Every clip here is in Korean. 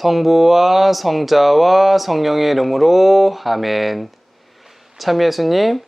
성부와 성자와 성령의 이름으로 아멘. 참 예수님,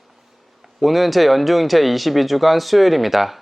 오늘은 제 연중 제 22주간 수요일입니다.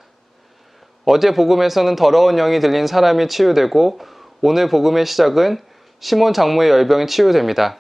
어제 복음에서는 더러운 영이 들린 사람이 치유되고 오늘 복음의 시작은 시몬 장모의 열병이 치유됩니다.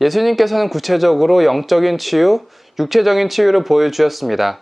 예수님께서는 구체적으로 영적인 치유, 육체적인 치유를 보여주셨습니다.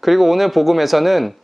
그리고 오늘 복음에서는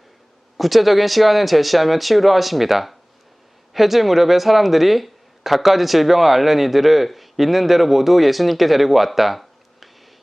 구체적인 시간을 제시하며 치유를 하십니다. 해질 무렵에 사람들이 갖가지 질병을 앓는 이들을 있는 대로 모두 예수님께 데리고 왔다.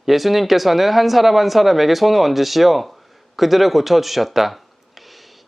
예수님께서는 한 사람 한 사람에게 손을 얹으시어 그들을 고쳐주셨다.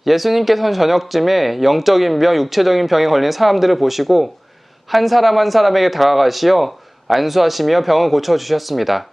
예수님께서는 저녁쯤에 영적인 병, 육체적인 병에 걸린 사람들을 보시고 한 사람 한 사람에게 다가가시어 안수하시며 병을 고쳐주셨습니다.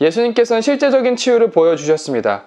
예수님께서는 실제적인 치유를 보여주셨습니다.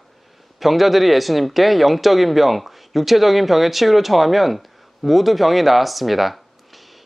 병자들이 예수님께 영적인 병, 육체적인 병의 치유를 청하면 모두 병이 나았습니다.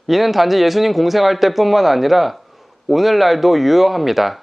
이는 단지 예수님 공생할 때뿐만 아니라 오늘날도 유효합니다.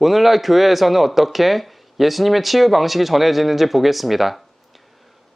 오늘날 교회에서는 어떻게 예수님의 치유 방식이 전해지는지 보겠습니다.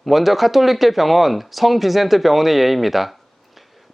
먼저 카톨릭계 병원 성 빈센트 병원의 예입니다.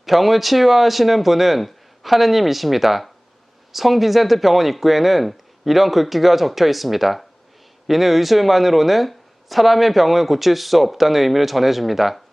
병을 치유하시는 분은 하느님이십니다. 성 빈센트 병원 입구에는 이런 글귀가 적혀 있습니다. 이는 의술만으로는 사람의 병을 고칠 수 없다는 의미를 전해줍니다.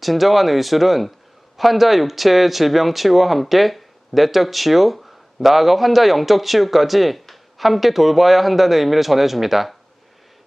진정한 의술은 환자 육체의 질병 치유와 함께 내적 치유, 나아가 환자 영적 치유까지 함께 돌봐야 한다는 의미를 전해줍니다.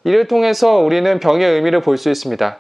이를 통해서 우리는 병의 의미를 볼 수 있습니다.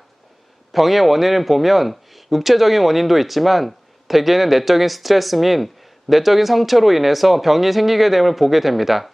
병의 원인을 보면 육체적인 원인도 있지만 대개는 내적인 스트레스 및 내적인 상처로 인해서 병이 생기게 됨을 보게 됩니다.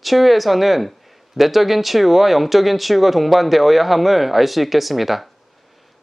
치유에서는 내적인 치유와 영적인 치유가 동반되어야 함을 알 수 있겠습니다.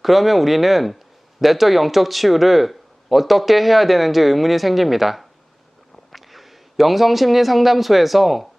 그러면 우리는 내적 영적 치유를 어떻게 해야 되는지 의문이 생깁니다. 영성 심리 상담소에서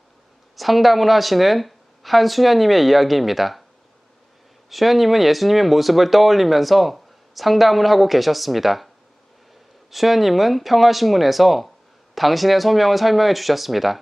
상담을 하시는 한 수녀님의 이야기입니다. 수녀님은 예수님의 모습을 떠올리면서 상담을 하고 계셨습니다. 수녀님은 평화신문에서 당신의 소명을 설명해 주셨습니다.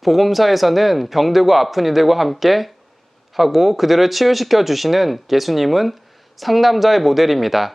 복음서에서는 병들고 아픈 이들과 함께 하고 그들을 치유시켜 주시는 예수님은 상담자의 모델입니다.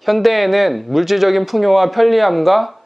현대에는 물질적인 풍요와 편리함과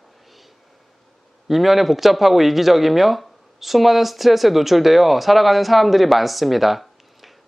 이면에 복잡하고 이기적이며 수많은 스트레스에 노출되어 살아가는 사람들이 많습니다.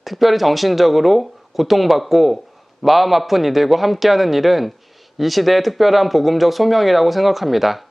특별히 정신적으로 고통받고 마음 아픈 이들과 함께하는 일은 이 시대의 특별한 복음적 소명이라고 생각합니다.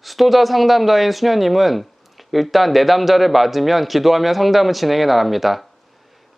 수도자 상담자인 수녀님은 일단 내담자를 맞으면 기도하며 상담을 진행해 나갑니다.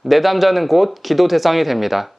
내담자는 곧 기도 대상이 됩니다.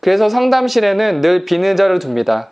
그래서 상담실에는 늘 빈 의자를 둡니다.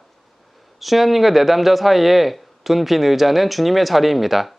수녀님과 내담자 사이에 둔 빈 의자는 주님의 자리입니다.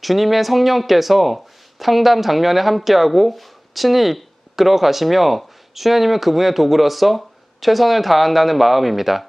주님의 성령께서 상담 장면에 함께하고 친히 이끌어 가시며 수녀님은 그분의 도구로서 최선을 다한다는 마음입니다.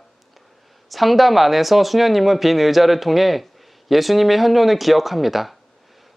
상담 안에서 수녀님은 빈 의자를 통해 예수님의 현존을 기억합니다.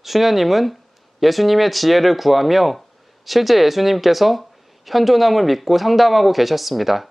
수녀님은 예수님의 지혜를 구하며 실제 예수님께서 현존함을 믿고 상담하고 계셨습니다.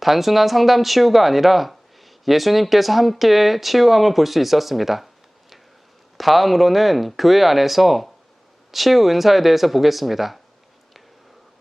단순한 상담 치유가 아니라 예수님께서 함께 치유함을 볼 수 있었습니다. 다음으로는 교회 안에서 치유 은사에 대해서 보겠습니다.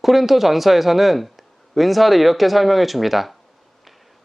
코린토 전서에서는 은사를 이렇게 설명해 줍니다.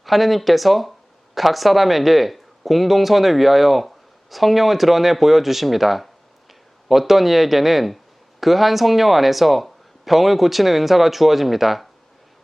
하느님께서 각 사람에게 공동선을 위하여 성령을 드러내 보여주십니다. 어떤 이에게는 그 한 성령 안에서 병을 고치는 은사가 주어집니다.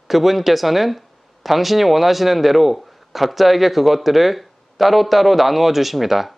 그분께서는 당신이 원하시는 대로 각자에게 그것들을 따로따로 나누어 주십니다.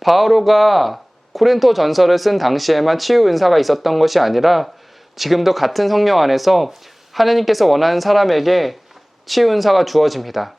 바오로가 코린토 전서를 쓴 당시에만 치유 은사가 있었던 것이 아니라 지금도 같은 성령 안에서 하느님께서 원하는 사람에게 치유 은사가 주어집니다.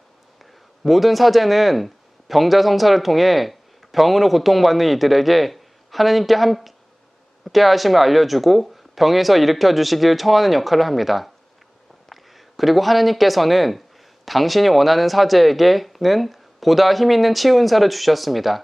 모든 사제는 병자 성사를 통해 병으로 고통받는 이들에게 하느님께 함 께 하심을 알려주고 병에서 일으켜 주시길 청하는 역할을 합니다. 그리고 하느님께서는 당신이 원하는 사제에게는 보다 힘 있는 치유 은사를 주셨습니다.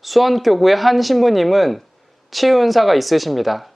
수원교구의 한 신부님은 치유 은사가 있으십니다.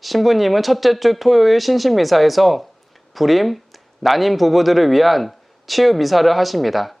신부님은 첫째 주 토요일 신신미사에서 불임, 난임 부부들을 위한 치유 미사를 하십니다.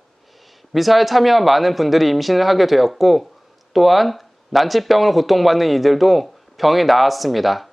미사에 참여한 많은 분들이 임신을 하게 되었고 또한 난치병을 고통받는 이들도 병이 나았습니다.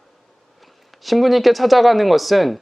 신부님께 찾아가는 것은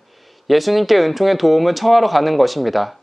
예수님께 은총의 도움을 청하러 가는 것입니다.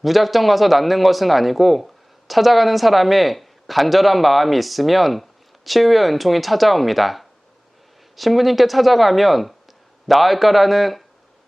무작정 가서 낫는 것은 아니고 찾아가는 사람의 간절한 마음이 있으면 치유의 은총이 찾아옵니다. 신부님께 찾아가면 나을까라는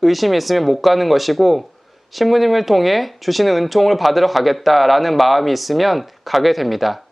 의심이 있으면 못 가는 것이고 신부님을 통해 주시는 은총을 받으러 가겠다라는 마음이 있으면 가게 됩니다.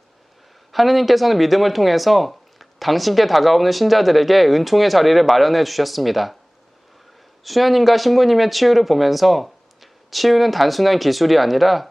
하느님께서는 믿음을 통해서 당신께 다가오는 신자들에게 은총의 자리를 마련해 주셨습니다. 수녀님과 신부님의 치유를 보면서 치유는 단순한 기술이 아니라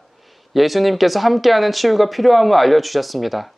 예수님께서 함께하는 치유가 필요함을 알려주셨습니다.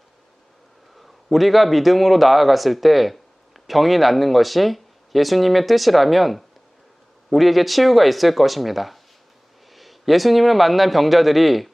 우리가 믿음으로 나아갔을 때 병이 낫는 것이 예수님의 뜻이라면 우리에게 치유가 있을 것입니다. 예수님을 만난 병자들이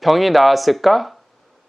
병이 나았을까?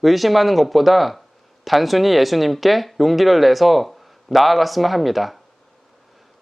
의심하는 것보다 단순히 예수님께 용기를 내서 나아갔으면 합니다.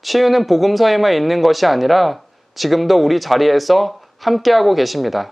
치유는 복음서에만 있는 것이 아니라 지금도 우리 자리에서 함께하고 계십니다.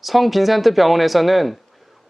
성 빈센트 병원에서는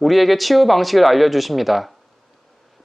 우리에게 치유 방식을 알려주십니다.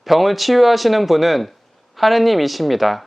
병을 치유하시는 분은 하느님이십니다.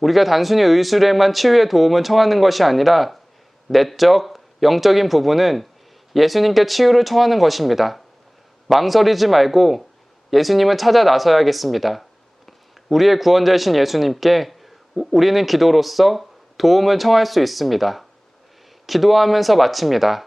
우리가 단순히 의술에만 치유의 도움을 청하는 것이 아니라 내적, 영적인 부분은 예수님께 치유를 청하는 것입니다. 망설이지 말고 예수님을 찾아 나서야겠습니다. 우리의 구원자이신 예수님께 우- 우리는 기도로서 도움을 청할 수 있습니다. 기도하면서 마칩니다.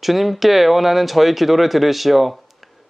주님께 애원하는 저희 기도를 들으시어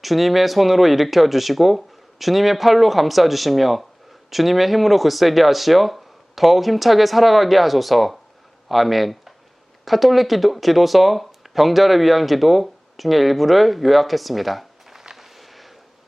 주님의 손으로 일으켜 주시고 주님의 팔로 감싸 주시며 주님의 힘으로 굳세게 하시어 더욱 힘차게 살아가게 하소서. 아멘. 카톨릭 기도, 기도서 병자를 위한 기도 중에 일부를 요약했습니다.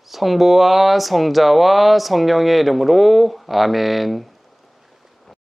성부와 성자와 성령의 이름으로 아멘.